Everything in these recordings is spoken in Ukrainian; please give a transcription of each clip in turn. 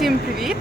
Всім привіт!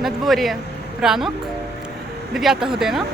На дворі ранок, 9 година.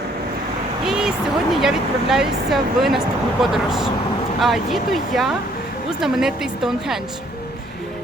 І сьогодні я відправляюся в наступну подорож. А їду я у знаменитий Стоунхендж.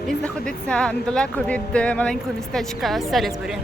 Він знаходиться недалеко від е, маленького містечка Селісбурі.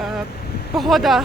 Е, Погода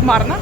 хмарна.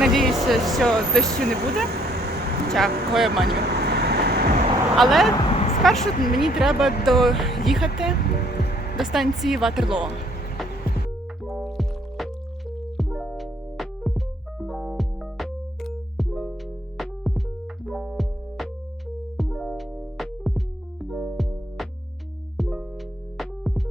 Надіюся, що дощу не буде. Хоча, кого я обманюю. Але спершу мені треба доїхати до станції Ватерлоо.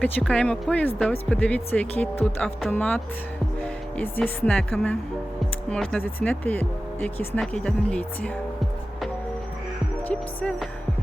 Поки чекаємо поїзда, ось подивіться, який тут автомат зі снеками. Можна зацінити, які снеки їдять англійці. Чіпси,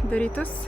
Дорітос.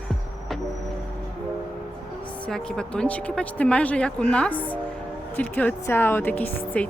Всякі батончики, бачите, майже як у нас. Тільки оця от якийсь цей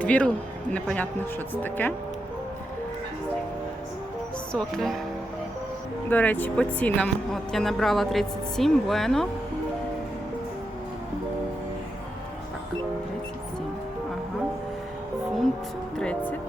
твірл, непонятно, що це таке. Соки. До речі, по цінам. От я набрала 37 bueno. 37. Ага. Фунт 30.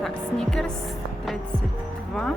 Так, снікерс 32.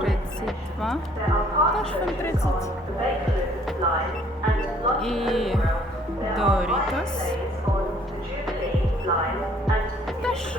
32. Теж фунт 30. І Дорітос. Теж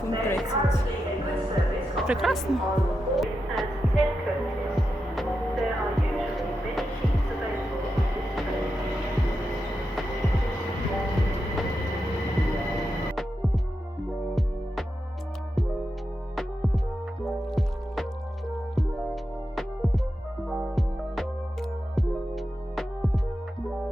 фунт 30. Прекрасно.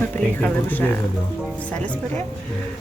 Ми приїхали вже в Селісбері.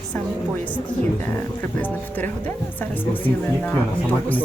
Сам поїзд їде приблизно півтори години. Зараз ми сіли на автобус.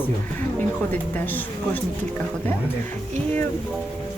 Він ходить теж кожні кілька годин. І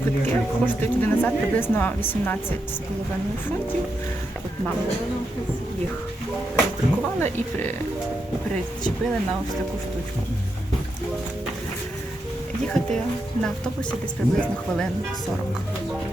квитки коштують туди назад приблизно 18,5 фунтів. От нам їх роздрукували і при, причепили на ось таку штучку. Їхати на автобусі десь приблизно хвилин 40.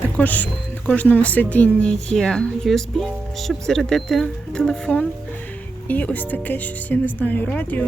Також в кожному сидінні є USB, щоб зарядити телефон. І ось таке щось, я не знаю, радіо.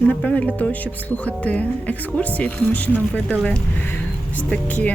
Напевно, для того, щоб слухати екскурсії, тому що нам видали ось такі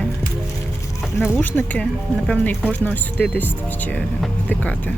навушники. Напевно, їх можна ось сюди десь ще втикати.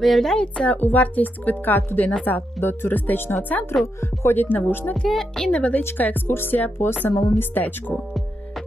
Виявляється, у вартість квитка туди назад до туристичного центру входять навушники і невеличка екскурсія по самому містечку.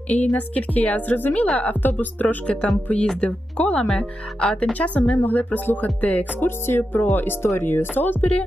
І наскільки я зрозуміла, автобус трошки там поїздив колами, а тим часом ми могли прослухати екскурсію про історію Солсбері.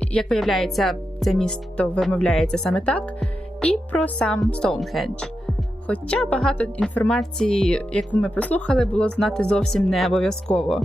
Як виявляється, це місто вимовляється саме так, і про сам Стоунхендж. Хоча багато інформації, яку ми прослухали, було знати зовсім не обов'язково.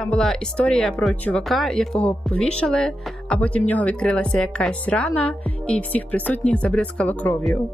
Там була історія про чувака, якого повішали, а потім в нього відкрилася якась рана, і всіх присутніх забризкало кров'ю.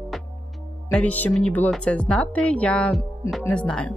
Навіщо мені було це знати, я не знаю.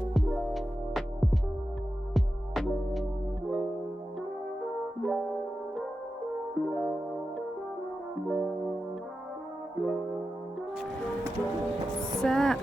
Це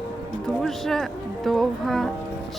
дуже довга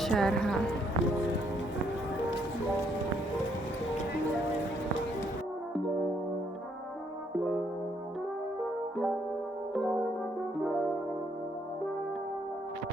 черга.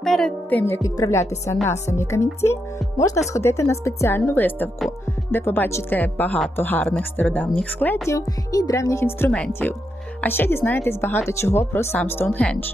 Перед тим як відправлятися на самі камінці, можна сходити на спеціальну виставку, де побачите багато гарних стародавніх склетів і древніх інструментів. А ще дізнаєтесь багато чого про сам Стоунхендж.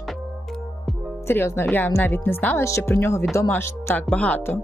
Серйозно, я навіть не знала, що про нього відомо аж так багато.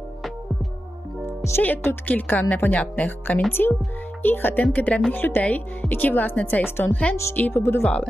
Ще є тут кілька непонятних камінців і хатинки древніх людей, які власне цей Стоунхендж і побудували.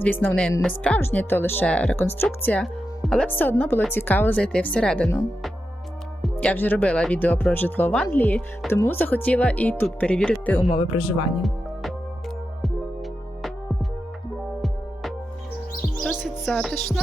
Звісно, вони не справжні, то лише реконструкція, але все одно було цікаво зайти всередину. Я вже робила відео про житло в Англії, тому захотіла і тут перевірити умови проживання. Досить затишно,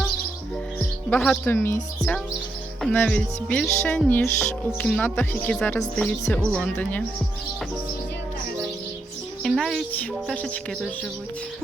багато місця, навіть більше, ніж у кімнатах, які зараз здаються у Лондоні. І навіть пташечки тут живуть.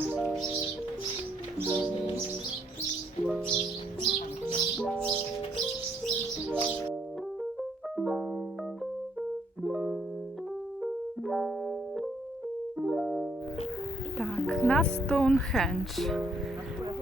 Так, на Стоунхендж.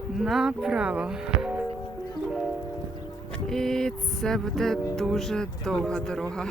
Направо. І це буде дуже довга дорога.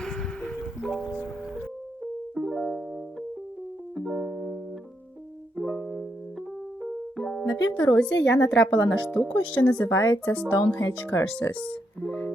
На півдорозі я натрапила на штуку, що називається Stonehenge Curses.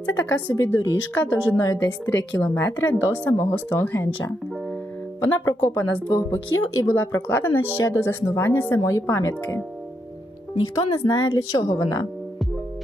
Це така собі доріжка довжиною десь 3 кілометри до самого Стоунхенджа. Вона прокопана з двох боків і була прокладена ще до заснування самої пам'ятки. Ніхто не знає, для чого вона.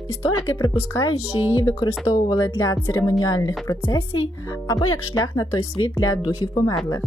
Історики припускають, що її використовували для церемоніальних процесій або як шлях на той світ для духів померлих.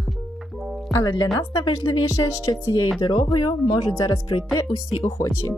Але для нас найважливіше, що цією дорогою можуть зараз пройти усі охочі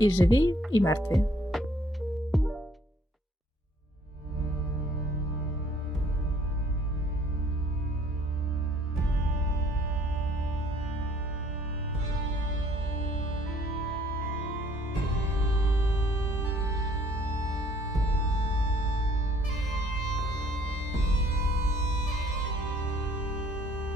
і живі, і мертві.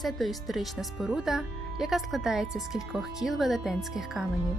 Це доісторична споруда, яка складається з кількох кіл велетенських каменів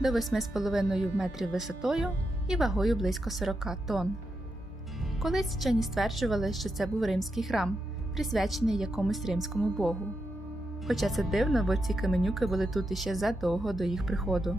до 8,5 метрів висотою і вагою близько 40 тонн. Колись вчені стверджували, що це був римський храм, присвячений якомусь римському богу. Хоча це дивно, бо ці каменюки були тут іще задовго до їх приходу.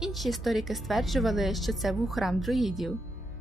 Інші історики стверджували, що це був храм друїдів,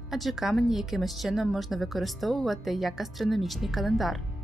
адже камені якимось чином можна використовувати як астрономічний календар.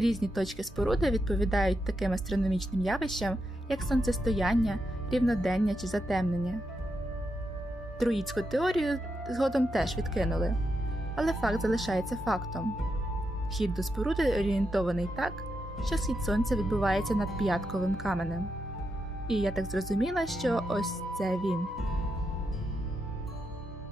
Різні точки споруди відповідають таким астрономічним явищам, як сонцестояння, рівнодення чи затемнення. Друїдську теорію згодом теж відкинули, але факт залишається фактом. Вхід до споруди орієнтований так, що схід сонця відбувається над п'ятковим каменем. І я так зрозуміла, що ось це він.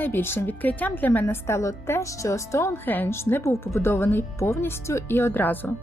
Найбільшим відкриттям для мене стало те, що Стоунхендж не був побудований повністю і одразу.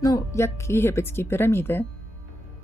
Ну, як єгипетські піраміди.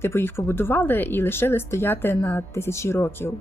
Типу їх побудували і лишили стояти на тисячі років.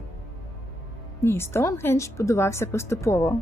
Ні, Стоунхендж будувався поступово.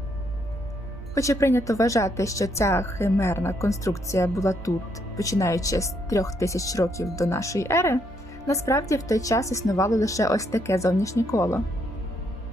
Хоча прийнято вважати, що ця химерна конструкція була тут, починаючи з трьох тисяч років до нашої ери, насправді в той час існувало лише ось таке зовнішнє коло.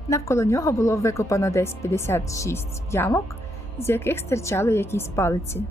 Навколо нього було викопано десь 56 ямок, з яких стирчали якісь палиці.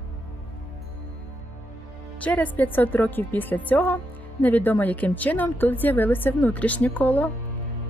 Через 500 років після цього невідомо яким чином тут з'явилося внутрішнє коло,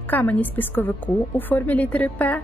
камені з пісковику у формі літери П,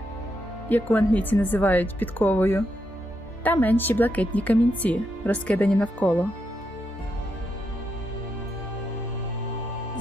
яку англійці називають підковою, та менші блакитні камінці, розкидані навколо.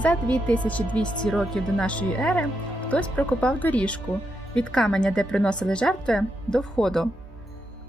За 2200 років до нашої ери хтось прокопав доріжку від каменя, де приносили жертви, до входу,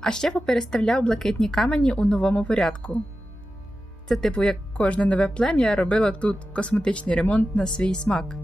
а ще попереставляв блакитні камені у новому порядку. Це, типу, як кожне нове плем'я робило тут косметичний ремонт на свій смак.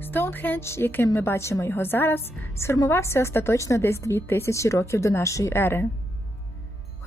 Стоунхендж, яким ми бачимо його зараз, сформувався остаточно десь 2000 років до нашої ери.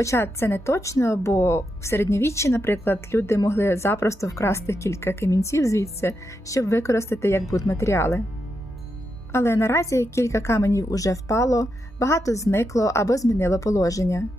Хоча це не точно, бо в середньовіччі, наприклад, люди могли запросто вкрасти кілька камінців звідси, щоб використати як будматеріали. Але наразі кілька каменів уже впало, багато зникло або змінило положення.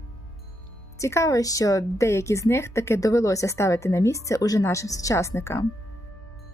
Цікаво, що деякі з них таки довелося ставити на місце уже нашим сучасникам.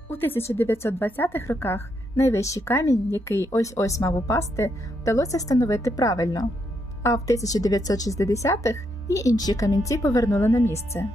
У 1920-х роках найвищий камінь, який ось ось мав упасти, вдалося встановити правильно, а в 1960-х і інші камінці повернули на місце.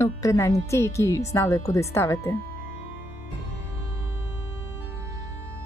Ну, принаймні ті, які знали, куди ставити.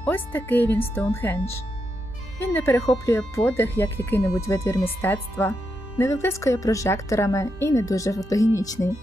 Ось такий він Стоунхендж. Він не перехоплює подих, як який-небудь витвір мистецтва, не виблискує прожекторами і не дуже фотогенічний,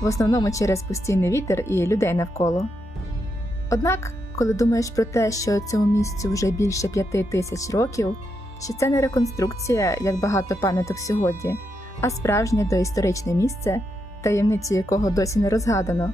в основному через постійний вітер і людей навколо. Однак, коли думаєш про те, що цьому місцю вже більше п'яти тисяч років, що це не реконструкція, як багато пам'яток сьогодні, а справжнє доісторичне місце, таємницю якого досі не розгадано,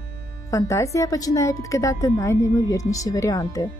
фантазія починає підкидати найнеймовірніші варіанти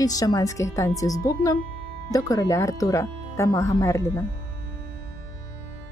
від шаманських танців з бубном до короля Артура та мага Мерліна.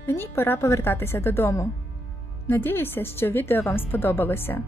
Мені пора повертатися додому. Надіюся, що відео вам сподобалося.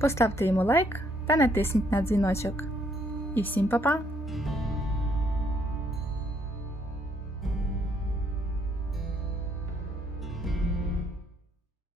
Поставте йому лайк та натисніть на дзвіночок. І всім па-па!